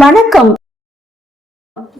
வணக்கம்.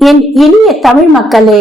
என் இனிய தமிழ் மக்களே.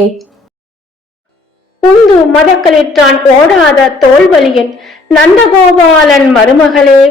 உந்து மதக்களித்தான் ஓடாத தோல்வலியன் நந்தகோபாலன் மருமகளே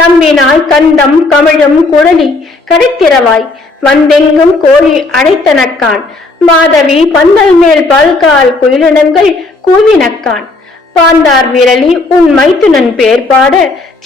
நம்பினாய் கந்தம் கமிழும் குழலி கடைத்திரவாய் வந்தெங்கும் கோழி அடைத்தனக்கான். மாதவி பந்தல் மேல் பல்கால் குயிலினங்கள் கூவினக்கான். பாந்தார் விரலி உன் மைத்துனன் பேர் பாட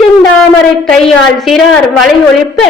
சிந்தாமரை கையால் சிறார் வலையொழிப்ப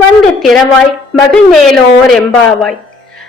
வந்து திறவாய் மகிழ்நேலோர் எம்பாவாய்.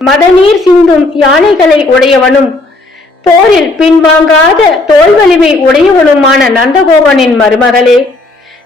மதநீர் சிந்தும் யானைகளை உடையவனும் போரில் பின்வாங்காத தோல் வலிமை உடையவனுமான நந்தகோபனின் மருமகளே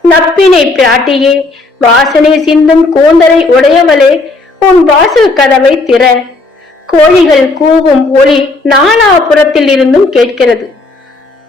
நப்பினை பிராட்டியே வாசனை சிந்தும் கூந்தலை உடையவளே உன் வாசல் கதவை திற. கோழிகள் கூவும் ஒளி நாலாபுரத்தில் இருந்தும் கேட்கிறது.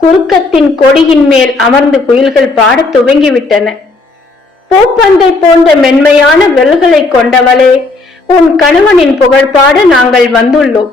குறுக்கத்தின் கொடியின் மேல் அமர்ந்து குயில்கள் பாடத் துவங்கிவிட்டன. பூப்பந்தை போன்ற மென்மையான வெல்களை கொண்டவளே உன் கணவனின் புகழ்பாடு நாங்கள் வந்துள்ளோம்.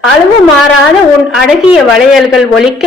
அளவு மாறாத உன் அழகிய வளையல்கள் ஒலிக்க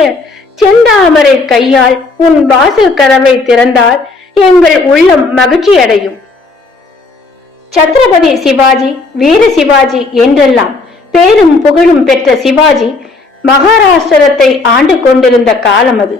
செந்தாமரை கையால் உன் வாசல் கதவை திறந்தால் எங்கள் உள்ளம் மகிழ்ச்சி அடையும் சத்ரபதி சிவாஜி வீர சிவாஜி என்றெல்லாம் பேரும் புகழும் பெற்ற சிவாஜி மகாராஷ்டிரத்தை ஆண்டு கொண்டிருந்த காலம் அது.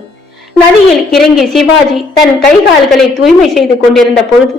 நதியில் இறங்கி சிவாஜி தன் கை கால்களை தூய்மை செய்து கொண்டிருந்த பொழுது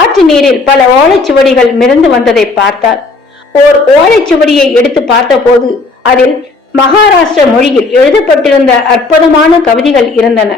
ஆற்று நீரில் பல ஓலைச்சுவடிகள் மிதந்து வந்ததை பார்த்தார். ஓர் ஓலைச்சுவடியை எடுத்து பார்த்தபோது அதில் மகாராஷ்டிர மொழியில் எழுதப்பட்டிருந்த அற்புதமான கவிதைகள் இருந்தன.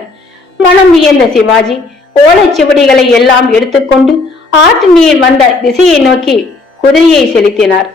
மனம் வியந்த சிவாஜி ஓலைச்சுவடிகளை எல்லாம் எடுத்துக்கொண்டு ஆற்று நீர் வந்த திசையை நோக்கி குதிரையை செலுத்தினார்.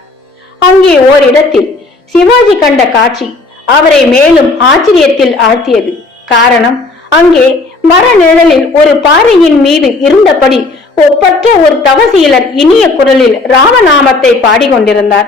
அங்கே ஓரிடத்தில் சிவாஜி கண்ட காட்சி அவரை மேலும் ஆச்சரியத்தில் ஆழ்த்தியது. காரணம் அங்கே மர நிழலில் ஒரு பாறையின் மீது இருந்தபடி ஒப்பற்ற ஒரு தவசீலர் இனிய குரலில் ராமநாமத்தை பாடிக்கொண்டிருந்தார்.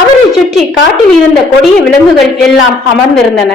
அவரை சுற்றி காட்டில் இருந்த கொடிய விலங்குகள் எல்லாம் அமர்ந்திருந்தன.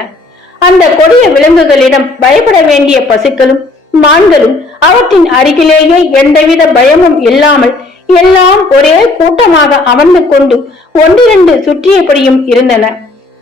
அந்த கொடிய விலங்குகளிடம் பயப்பட வேண்டிய பசுக்களும் மான்களும் அவற்றின் அருகிலேயே எந்தவித பயமும் இல்லாமல் எல்லாம் ஒரே கூட்டமாக அமர்ந்து கொண்டு ஒன்றிரண்டு சுற்றியபடியும் இருந்தன.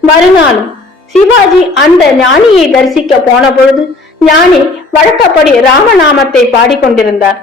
மறுநாளும் சிவாஜி அந்த ஞானியை தரிசிக்க போன பொழுது ஞானி வழக்கப்படி ராமநாமத்தை பாடிக்கொண்டிருந்தார்.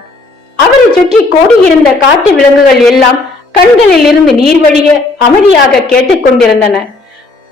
அவரை சுற்றி இருந்த காட்டு விலங்குகள் எல்லாம் கண்களில் இருந்து நீர் வழிய அமைதியாக கேட்டுக்கொண்டிருந்தன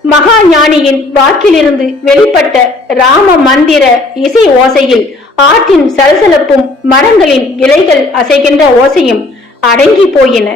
மகா ஞானியின் வாக்கிலிருந்து வெளிப்பட்ட ராம மந்திர இசை ஓசையில் ஆற்றின் சலசலப்பும் மரங்களின் இலைகள் அசைகின்ற ஓசையும் அடங்கி போயின.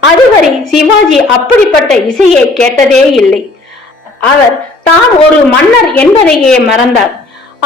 அதுவரை சிவாஜி அப்படிப்பட்ட இசையை கேட்டதே இல்லை. அவர் தான் ஒரு மன்னர் என்பதையே மறந்தார்.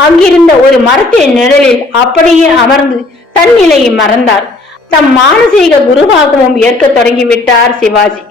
அங்கிருந்த ஒரு மரத்தின் நிழலில் அப்படியே அமர்ந்து தன் நிலையை மறந்தார். தம் மானசீக குருவாகவும் ஏற்க தொடங்கிவிட்டார் சிவாஜி.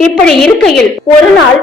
இப்படி இருக்கையில் ஒரு நாள்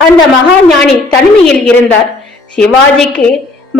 அந்த மகா ஞானி தனிமையில் இருந்தார். சிவாஜிக்கு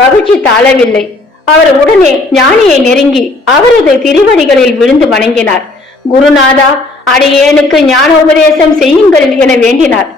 மகிழ்ச்சி தாழவில்லை. அவர் உடனே ஞானியை நெருங்கி அவரது திருவடிகளில் விழுந்து வணங்கினார். குருநாதா அடியேனுக்கு ஞான உபதேசம் செய்யுங்கள் என வேண்டினார்.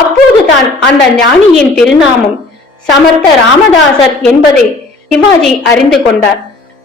அப்போதுதான் அந்த ஞானியின் திருநாமம் சமர்த்த ராமதாசர் என்பதை சிவாஜி அறிந்து கொண்டார்.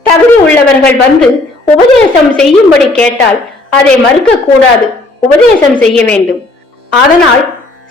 தகுதி உள்ளவர்கள் வந்து உபதேசம் செய்யும்படி கேட்டால் அதை மறுக்க கூடாது உபதேசம் செய்ய வேண்டும். அதனால்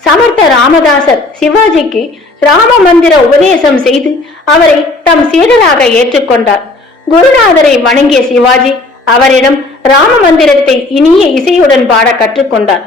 சமர்த்த ராமதாசர் சிவாஜிக்கு ராம மந்திர உபதேசம் செய்து அவரை தம் சீடராக ஏற்றுக்கொண்டார். குருநாதரை வணங்கிய சிவாஜி அவரிடம் ராம மந்திரத்தை இனிய இசையுடன் பாட கற்றுக்கொண்டார்.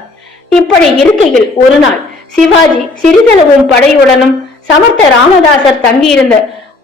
இப்படி இருக்கையில் ஒரு நாள் சிவாஜி சிறிதளவும் படையுடனும் சமர்த்த ராமதாசர் தங்கியிருந்த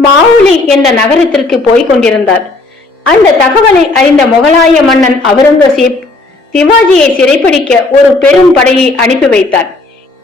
மாவுலி என்ற நகரத்திற்கு போய்க் கொண்டிருந்தார். அந்த தகவலை அறிந்த முகலாய மன்னன் அவுரங்கசீப் சிவாஜியை சிறைப்பிடிக்க ஒரு பெரும் படையை அனுப்பி வைத்தார்.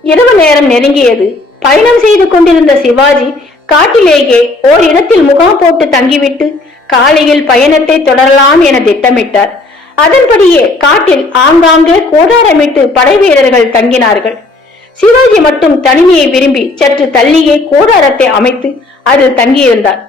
இரவு நேரம் நெருங்கியது. பயணம் செய்து கொண்டிருந்த சிவாஜி காட்டிலேயே ஓர் இடத்தில் முகாம் போட்டு தங்கிவிட்டு காலையில் பயணத்தை தொடரலாம் என திட்டமிட்டார். அதன்படியே காட்டில் ஆங்காங்கே கோடாரமிட்டு படை வீரர்கள் தங்கினார்கள். சிவாஜி மட்டும் தனிமையை விரும்பி சற்று தள்ளியே கூடாரத்தை அமைத்து அதில் தங்கியிருந்தார்.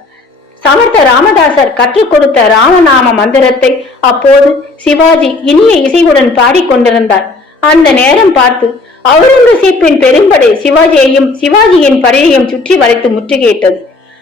சமர்த்த ராமதாசர் கற்றுக் கொடுத்த ராமநாம மந்திரத்தை அப்போது சிவாஜி இனிய இசையுடன் பாடிக்கொண்டிருந்தார் அந்த நேரம் பார்த்து அவுரங்கசீப்பின் பெரும்படை சிவாஜியையும் சிவாஜியின் படையையும் சுற்றி வளைத்து முற்றுகையிட்டது.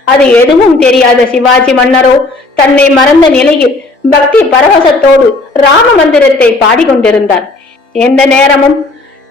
அது எதுவும் தெரியாத சிவாஜி மன்னரோ தன்னை மறந்த நிலையில் பக்தி பரவசத்தோடு ராம மந்திரத்தை பாடிக்கொண்டிருந்தார் எந்த நேரமும்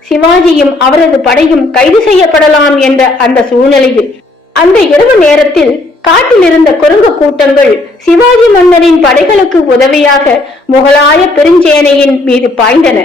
சிவாஜியும் அவரது படையும் கைது செய்யப்படலாம் என்ற அந்த சூழ்நிலையில் அந்த இரவு நேரத்தில் காட்டில் இருந்த குரங்கு கூட்டங்கள் சிவாஜி மன்னரின் படைகளுக்கு உதவியாக முகலாய பெருஞ்சேனையின் மீது பாய்ந்தன.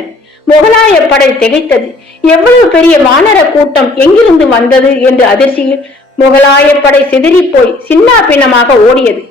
முகலாய படை திகைத்தது. எவ்வளவு பெரிய வானர கூட்டம் எங்கிருந்து வந்தது என்று அதிர்ச்சியில் முகலாய படை சிதறிப் போய் சின்னா பின்னமாக ஓடியது.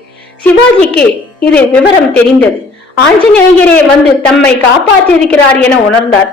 சிவாஜிக்கு இது விவரம் தெரிந்தது. ஆஞ்சநேயரே வந்து தம்மை காப்பாற்றியிருக்கிறார் என உணர்ந்தார்.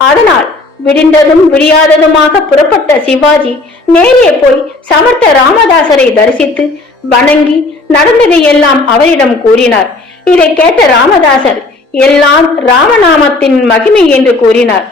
அதனால் விடிந்ததும் விடியாததுமாக புறப்பட்ட சிவாஜி நேரே போய் சமர்த்த ராமதாசரை தரிசித்து வணங்கி நடந்ததை எல்லாம் அவரிடம் கூறினார். இதை கேட்ட ராமதாசர் எல்லாம் ராமநாமத்தின் மகிமை என்று கூறினார்.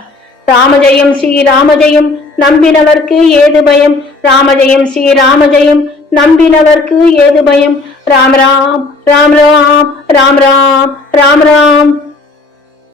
ராமஜெயம் ஸ்ரீ ராமஜெயம் நம்பினவர்க்கு ஏது பயம்? ராமஜெயம் ஸ்ரீ ராமஜெயம் நம்பினவர்க்கு ஏது பயம்? ராம் ராம் ராம் ராம் ராம் ராம் ராம் ராம்